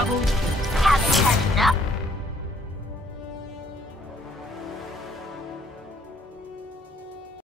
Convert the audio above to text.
double.